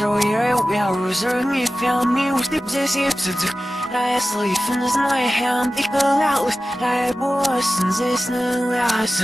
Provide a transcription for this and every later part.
so я уберу не фелни уж me with и псудзых I sleep in this night hand ik laus I was in this laus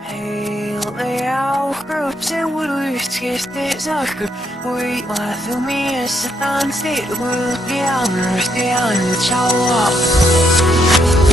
Hey Leo group se wurst geste zak we was me a stand state will be on the chao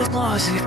with logic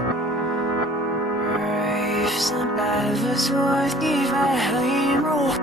Raves and bevers with give him roll We seem to get we are loud We say goodnight Neil Roger